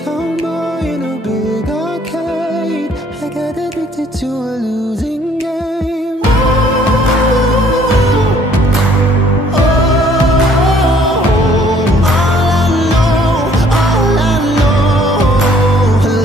In a big arcade. I got addicted to a losing game. Oh, all I know, all I know,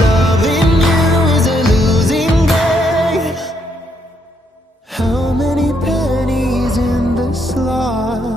loving you is a losing game. How many pennies in the slot?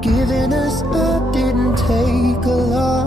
Giving us up didn't take a lot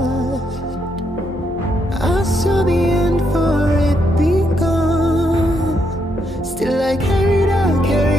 to the end for it. Still I carried out, carried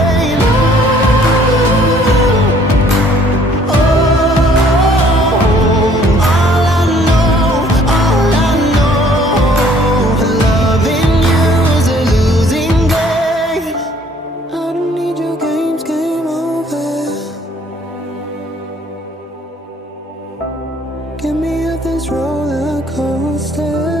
of this roller coaster.